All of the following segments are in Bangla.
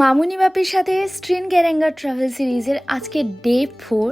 মামুনি বাপির সাথে স্ট্রিন গ্যারেঙ্গার ট্রাভেল সিরিজের আজকে ডে ফোর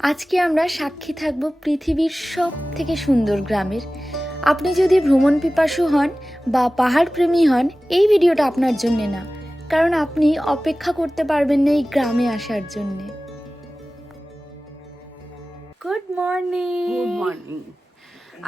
আজকে আমরা সাক্ষী থাকব পৃথিবীর সব থেকে সুন্দর গ্রামের। আপনি যদি ভ্রমণ পিপাসু হন বা পাহাড় প্রেমী হন এই ভিডিওটা আপনার জন্যে না কারণ আপনি অপেক্ষা করতে পারবেন না এই গ্রামে আসার জন্যে। গুড মর্নিং গুড মর্নিং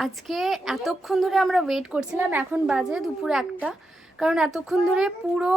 আজকে এতক্ষণ ধরে আমরা ওয়েট করছিলাম এখন বাজে দুপুর একটা। কারণ এতক্ষণ ধরে পুরো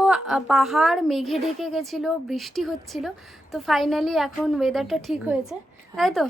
পাহাড় মেঘে ঢেকে গেছিল বৃষ্টি হচ্ছিল তো ফাইনালি এখন ওয়েদারটা ঠিক হয়েছে তাই তো?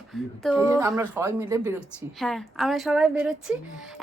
তো আমরা সবাই মিলে বেরোচ্ছি। হ্যাঁ আমরা সবাই বেরোচ্ছি।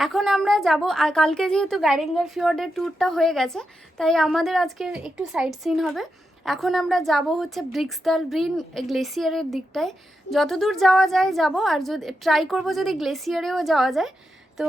এখন আমরা যাব আর কালকে যেহেতু গাইডেঙ্গার ফিওর্ডের ট্যুরটা হয়ে গেছে তাই আমাদের আজকে একটু সাইট সিন হবে। এখন আমরা যাব হচ্ছে ব্রিক্সদাল ব্রিন গ্লেসিয়ারের দিকটায়। যতদূর যাওয়া যায় যাব আর যদি ট্রাই করব যদি গ্লেসিয়ারেও যাওয়া যায়। তো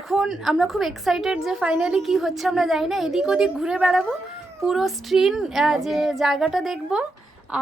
এখন আমরা খুব এক্সাইটেড যে ফাইনালি কি হচ্ছে আমরা জানি না। এদিক ওদিক ঘুরে বেড়াবো পুরো স্ট্রিন যে জায়গাটা দেখব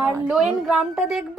আর লোয়েন গ্রামটা দেখব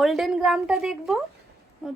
ওল্ডেন গ্রামটা দেখব।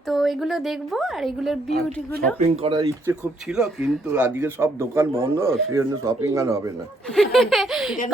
তো এগুলো দেখব আর এগুলোর বিউটিগুলো শপিং করার ইচ্ছে খুব ছিল কিন্তু আজকে সব দোকান বন্ধ সেই জন্য শপিং আর হবে না।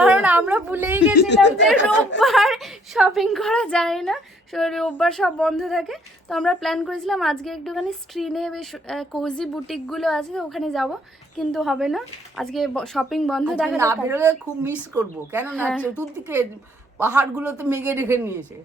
কারণ আমরা ভুলেই গেছিলাম যে রোববার শপিং করা যায় না। রোববার সব বন্ধ থাকে। তো আমরা প্ল্যান করেছিলাম আজকে একটুখানি স্ট্রিনে বেশ কোজি বুটিকগুলো আছে ওখানে যাব। কিন্তু হবে না। আজকে শপিং বন্ধ দেখা না বেরোলে খুব মিস করব। কেন না হ্যাঁ। চতুর্দিকে পাহাড়গুলো তো মেঘে রেখে নিয়েছে।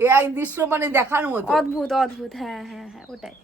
এ এক দৃশ্য মানে দেখার মতো। অদ্ভুত অদ্ভুত হ্যাঁ হ্যাঁ হ্যাঁ ওটাই।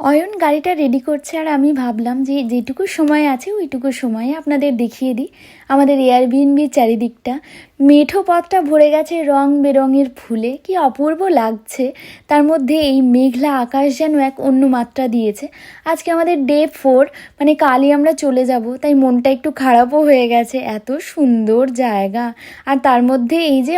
অয়ন গাড়িটা রেডি করছে আর আমি ভাবলাম যে যেটুকু সময় আছে ওইটুকু সময়ে আপনাদের দেখিয়ে দিই। আমাদের এয়ারবিএনবির চারিদিকটা। মেঠো পথটা ভরে গেছে রং বেরঙের ফুলে। কি অপূর্ব লাগছে। তার মধ্যে এই মেঘলা আকাশ যেন এক অন্য মাত্রা দিয়েছে। আজকে আমাদের ডে ফোর মানে কালই আমরা চলে যাব। তাই মনটা একটু খারাপও হয়ে গেছে। এত সুন্দর জায়গা। আর তার মধ্যে এই যে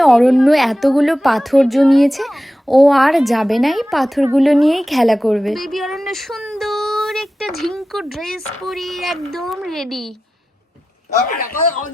অরণ্য এতগুলো পাথর জমিয়েছে। ও আর যাবে না এই পাথরগুলো নিয়েই খেলা করবে। বেবি অরণ্য সুন্দর একটা ঝিঙ্কু ড্রেস পরি একদম রেডি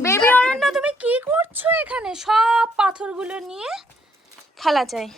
বেবি অরণ্য তুমি কি করছ এখানে? সব পাথরগুলো নিয়ে খেলা চাই।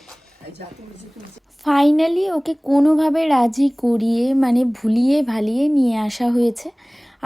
ফাইনালি ওকে কোনোভাবে রাজি করিয়ে মানে ভুলিয়ে ভালিয়ে নিয়ে আসা হয়েছে।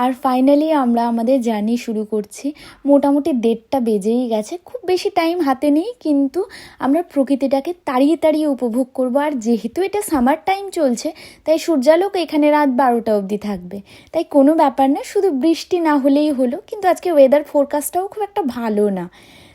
আর ফাইনালি আমরা আমাদের জার্নি শুরু করছি। মোটামুটি দেড়টা বেজেই গেছে। খুব বেশি টাইম হাতে নেই, কিন্তু আমরা প্রকৃতিটাকে তাড়িয়ে তাড়িয়ে উপভোগ করব। আর যেহেতু এটা সামার টাইম চলছে, তাই সূর্যালোক এখানে রাত বারোটা অবধি থাকবে। তাই কোনো ব্যাপার না, শুধু বৃষ্টি না হলেই হলো, কিন্তু আজকে ওয়েদার ফোরকাস্টটাও খুব একটা ভালো না।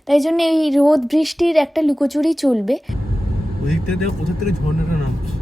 তাই জন্য এই রোদ বৃষ্টির একটা লুকোচুরি চলবে। কোথা থেকে ঝর্ণাটা নামছে?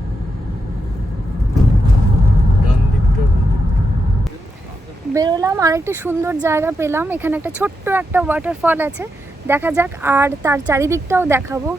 বেরোলাম আর একটি সুন্দর জায়গা পেলাম। এখানে একটা ছোট্ট একটা ওয়াটারফল আছে। দেখা যাক আর তার চারিদিকটাও দেখাবো।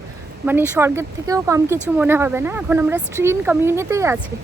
মানে স্বর্গের থেকেও কম কিছু মনে হবে না। এখন আমরা স্ট্রিন কমিউনিতেই আছি.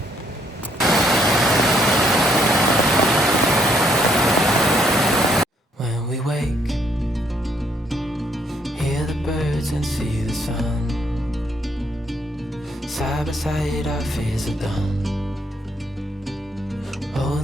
Side by side, our fears are done.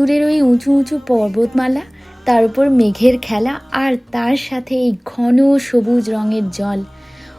দূরের ওই উঁচু উঁচু পর্বতমালা, তার উপর মেঘের খেলা আর তার সাথে এই ঘন সবুজ রঙের জল।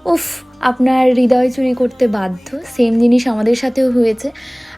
উফ, আপনার হৃদয় চুরি করতে বাধ্য। সেম জিনিস আমাদের সাথেও হয়েছে।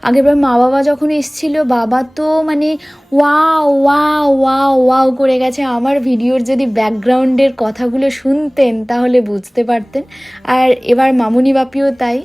আগেরবার মা বাবা যখন এসছিল, বাবা তো মানে ওয়া ওয়া ওয়া ওয়াও করে গেছে। আমার ভিডিওর যদি ব্যাকগ্রাউন্ডের কথাগুলো শুনতেন, তাহলে বুঝতে পারতেন। আর এবার মামুনি বাপিও তাই।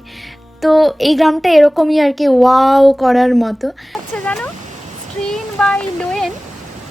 তো এই গ্রামটা এরকমই আর কি, ওয়াও করার মতো। আচ্ছা জানো? স্ট্রিন বাই লোয়েন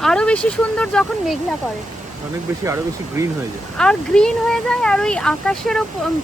আরও বেশি সুন্দর যখন মেঘনা করে। অনেক বেশি আরও বেশি গ্রিন হয়ে যায়। আর গ্রিন হয়ে যায় আর ওই আকাশের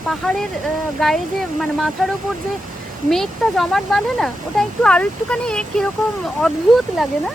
পাহাড়ের গায়ে যে মানে মাথার ওপর যে মেঘটা জমাট বাঁধে না ওটা একটু আরও একটুখানি কীরকম অদ্ভুত লাগে না?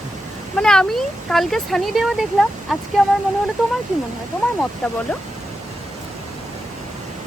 মানে আমি কালকে সানি ডেও দেখলাম আজকে আমার মনে হলো তোমার কি মনে হয়? তোমার মতটা বলো।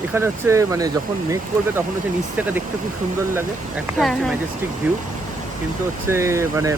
এখানে হচ্ছে মানে যখন মেঘ করবে তখন হচ্ছে নিচ থেকে দেখতে খুব সুন্দর লাগে একটা হ্যাঁ, হচ্ছে হ্যাঁ। ম্যাজেস্টিক ভিউ কিন্তু হচ্ছে মানে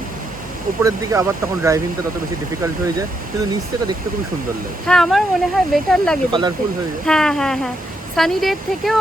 উপরের দিকে আবার তখন ড্রাইভিংটা তত বেশি ডিফিকাল্ট হয়ে যায় কিন্তু নিচ থেকে দেখতে খুবই সুন্দর লাগে। হ্যাঁ আমার মনে হয় বেটার লাগে। কালারফুল হয়ে যায়। হ্যাঁ হ্যাঁ হ্যাঁ। সানি ডের থেকেও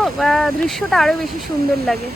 দৃশ্যটা আরও বেশি সুন্দর লাগে।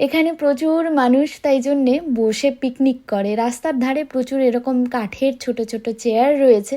এখানে প্রচুর মানুষ তাই জন্যে বসে পিকনিক করে। রাস্তার ধারে প্রচুর এরকম কাঠের ছোট ছোট চেয়ার রয়েছে।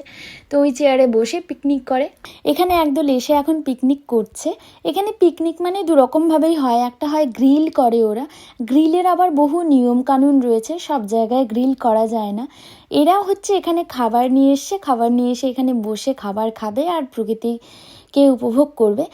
তো ওই চেয়ারে বসে পিকনিক করে। এখানে একদল এসে এখন পিকনিক করছে। এখানে পিকনিক মানে দুরকমভাবেই হয়। একটা হয় গ্রিল করে ওরা। গ্রিলের আবার বহু নিয়ম কানুন রয়েছে। সব জায়গায় গ্রিল করা যায় না। এরা হচ্ছে এখানে খাবার নিয়ে এসছে। খাবার নিয়ে এসে এখানে বসে খাবার খাবে আর প্রকৃতিকে উপভোগ করবে।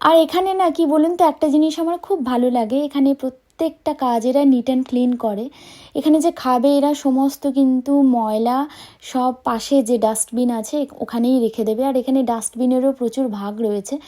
আর এখানে না, কি বলুন তো, একটা জিনিস আমার খুব ভালো লাগে। এখানে প্রত্যেকটা কাজ এরা নিট অ্যান্ড ক্লিন করে। এখানে যে খাবে এরা সমস্ত কিন্তু ময়লা সব পাশে যে ডাস্টবিন আছে, ওখানেই রেখে দেবে। আর এখানে ডাস্টবিনেরও প্রচুর ভাগ রয়েছে।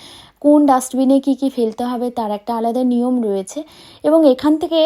কোন ডাস্টবিনে কি কি ফেলতে হবে তার একটা আলাদা নিয়ম রয়েছে। এবং এখান থেকে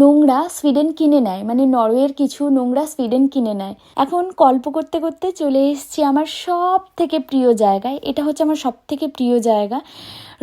নোংরা সুইডেন কিনে নেয় মানে নরওয়ের কিছু নোংরা সুইডেন কিনে নেয়। এখন গল্প করতে করতে চলে এসেছি আমার সব থেকে প্রিয় জায়গায়। এটা হচ্ছে আমার সব থেকে প্রিয় জায়গা,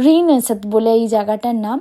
রিনেসেত বলে এই জায়গাটার নাম।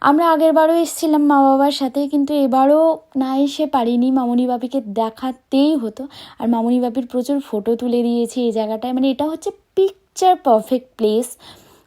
আমরা আগের বারও এসেছিলাম মা বাবার সাথে, কিন্তু এবারও না এসে পারিনি। মামনি বাপিকে দেখাতেই হতো। আর মামনি বাপির প্রচুর ফটো তুলে দিয়েছি এই জায়গাটায়। মানে এটা হচ্ছে পিকচার পারফেক্ট প্লেস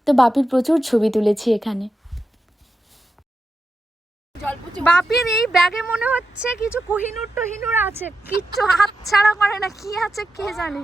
তো বাপির প্রচুর ছবি তুলেছি এখানে। বাপির এই ব্যাগে মনে হচ্ছে কিছু কোহিনুর টহিনুর আছে। কিচ্ছু হাত ছাড়া করে না কি আছে কে জানে?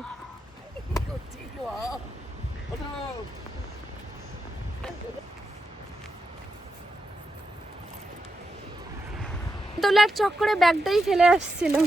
তোলার চক্করে ব্যাগটাই ফেলে আসছিলাম।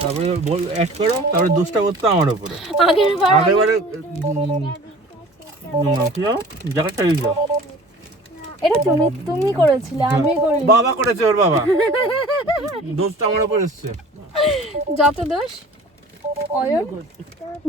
তারপরে বল অ্যাড করো তারপরে দোষটা করতো আমার উপরে। আগের বার যাও এটা তুমি তুমি করেছিলে আমি করি বাবা করেছে ওর বাবা। দোষটা আমার উপর এসছে। যত দোষ অয়ন।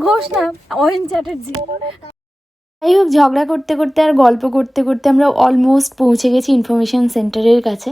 ঘোষ না অয়ন চ্যাটার্জি। যাই হোক ঝগড়া করতে করতে আর গল্প করতে করতে আমরা অলমোস্ট পৌঁছে গেছি ইনফরমেশন সেন্টারের কাছে।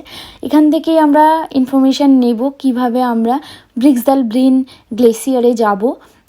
এখান থেকে আমরা ইনফরমেশান নেব কীভাবে আমরা ব্রিক্সদাল ব্রিন গ্লেসিয়ারে যাব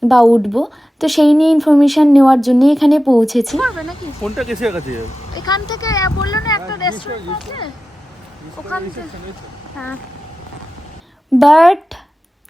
বা উঠব। তো সেই নিয়ে ইনফরমেশান নেওয়ার জন্য এখানে পৌঁছেছি। নাকি? কোনটা কিসের কাছে? এখান থেকে বলল না একটা রেস্টুরেন্ট আছে? ওখান থেকে। হ্যাঁ। বাট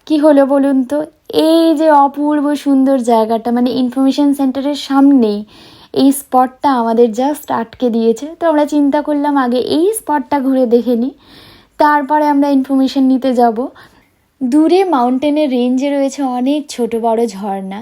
কি হলো বলুন তো? এই যে অপূর্ব সুন্দর জায়গাটা মানে ইনফরমেশন সেন্টারের সামনেই এই স্পটটা আমাদের জাস্ট আটকে দিয়েছে। তো আমরা চিন্তা করলাম আগে এই স্পটটা ঘুরে দেখে নিই তারপরে আমরা ইনফরমেশন নিতে যাব। দূরে মাউন্টেনের রেঞ্জে রয়েছে অনেক ছোট বড় ঝর্ণা।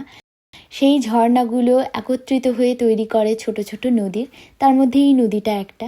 সেই ঝর্ণাগুলো একত্রিত হয়ে তৈরি করে ছোট ছোট নদীর। তার মধ্যে এই নদীটা একটা।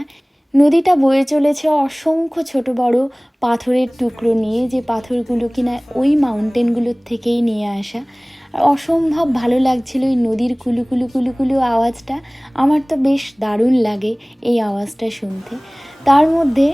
নদীটা বয়ে চলেছে অসংখ্য ছোট বড় পাথরের টুকরো নিয়ে, যে পাথরগুলো কিনা ওই মাউন্টেনগুলোর থেকেই নিয়ে আসা। আর অসম্ভব ভালো লাগছিল এই নদীর কুলু আওয়াজটা। আমার তো বেশ দারুণ লাগে এই আওয়াজটা শুনতে। তার মধ্যে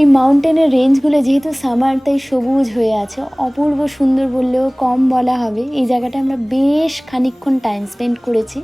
এই মাউন্টেনের রেঞ্জগুলো যেহেতু সামার, তাই সবুজ হয়ে আছে। অপূর্ব সুন্দর বললেও কম বলা হবে। এই জায়গাটা আমরা বেশ খানিকক্ষণ টাইম স্পেন্ড করেছি।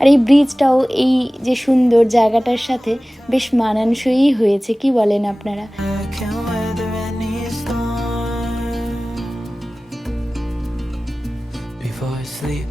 আর এই ব্রিজটাও এই যে সুন্দর জায়গাটার সাথে বেশ মানানসই হয়েছে। কি বলেন আপনারা? Before I sleep.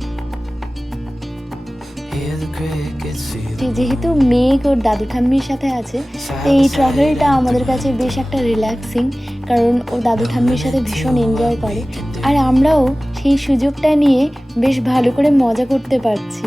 যেহেতু মেঘ ওর দাদু ঠাম্মির সাথে আছে তো এই ট্রাভেলটা আমাদের কাছে বেশ একটা রিল্যাক্সিং কারণ ওর দাদু ঠাম্মির সাথে ভীষণ এনজয় করে। আর আমরাও সেই সুযোগটা নিয়ে বেশ ভালো করে মজা করতে পারছি।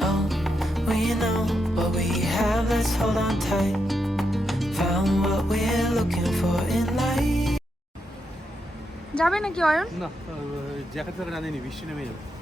Oh. যাবে নাকি অয়ন? না জ্যাকেট ফ্যাকেট আনিনি বৃষ্টি নেমে যাবে।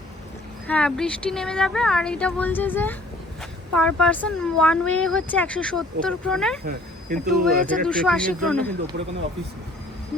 হ্যাঁ বৃষ্টি নেমে যাবে আর এটা বলছে যে পার পার্সন ওয়ান ওয়ে হচ্ছে একশো সত্তর হ্যাঁ কিন্তু Two way হচ্ছে যেটা 280 trekking এর জন্য ক্রোনে। কিন্তু উপরে কোনো অফিস নেই।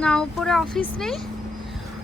না উপরে অফিস নেই।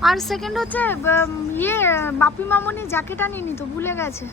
আর সেকেন্ড হচ্ছে ইয়ে বাপি মামনি জ্যাকেট আনিনি তো ভুলে গেছে।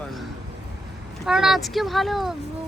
আনিনি। কারণ আজকে ভালো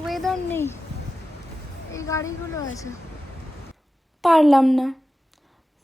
ওয়েদার নেই। এই গাড়িগুলো আছে। পারলাম না।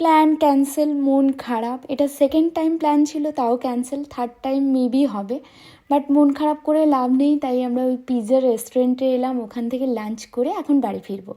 প্ল্যান ক্যান্সেল মন খারাপ। এটা সেকেন্ড টাইম প্ল্যান ছিল, তাও ক্যান্সেল থার্ড টাইম মেবি হবে। বাট মন খারাপ করে লাভ নেই, তাই আমরা ওই পিৎজা রেস্টুরেন্টে এলাম, ওখান থেকে লাঞ্চ করে এখন বাড়ি ফিরবো।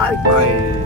বাইরে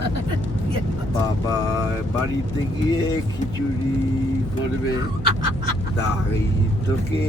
বাবা বাড়িতে গিয়ে খিচুড়ি করবে তাই তোকে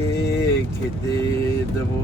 খেতে দেবো।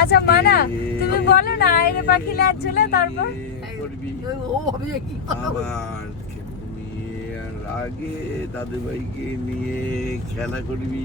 আচ্ছা মানা তুমি বলো না আইরে পাখি লাজ তারপর? করবি? ও কি আবার আগে দাদু ভাইকে নিয়ে খেলা করবি।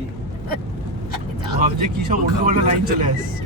ভাবছে কি সব কোনো লাইন চলে আসছে।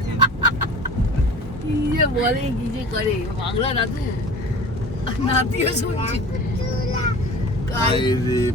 কি যে বলে কি যে করে বাংলা নাতু নাতিও শুনছি। আরে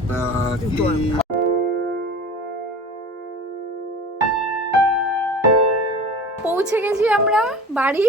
পাখি। পৌঁছে গেছি আমরা বাড়ি।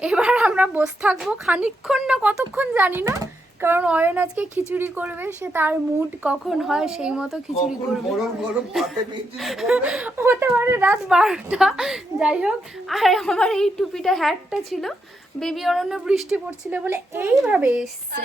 এবার আমরা বসে থাকব খানিকক্ষণ না কতক্ষণ জানি না কারণ অয়ন আজকে খিচুড়ি করবে সে তার মুড কখন হয় সেই মতো খিচুড়ি করবে। গরম গরম পাতে নিয়েছিস বলবে? হতে পারে রাত বারোটা যাই হোক। আর আমার এই টুপিটা হ্যাটটা ছিল বেবি অরণ্য বৃষ্টি পড়ছিল বলে এইভাবে এসছে।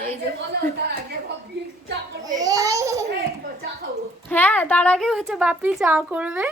হ্যাঁ তার আগে হচ্ছে বাপি চা করবে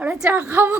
আমরা চা খাব।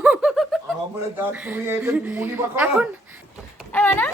এখন মানে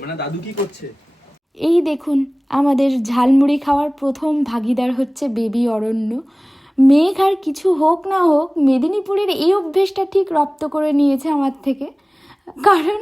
মানে দাদু কি করছে? এই দেখুন আমাদের ঝালমুড়ি খাওয়ার প্রথম ভাগিদার হচ্ছে বেবি অরণ্য। মেঘ আর কিছু হোক না হোক মেদিনীপুরের এই অভ্যেসটা ঠিক রপ্ত করে নিয়েছে আমার থেকে। কারণ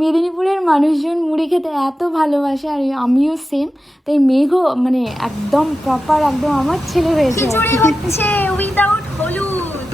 মেদিনীপুরের মানুষজন মুড়ি খেতে এত ভালোবাসে আর আমিও সেম তাই মেঘও মানে একদম প্রপার একদম আমার ছেলে হয়েছে। খিচুড়ি হচ্ছে উইদাউট হলুদ।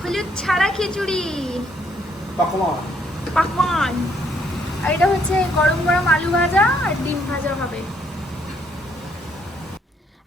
হলুদ ছাড়া খিচুড়ি। পাকমান আর এটা হচ্ছে গরম গরম আলু ভাজা আর ডিম ভাজা হবে।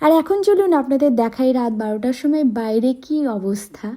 আর এখন চলুন আপনাদের দেখাই রাত বারোটার সময় বাইরে কি অবস্থা।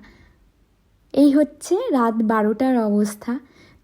এই হচ্ছে রাত বারোটার অবস্থা।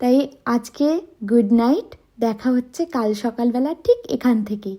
তাই আজকে গুড নাইট, দেখা হচ্ছে কাল সকালবেলা ঠিক এখান থেকেই।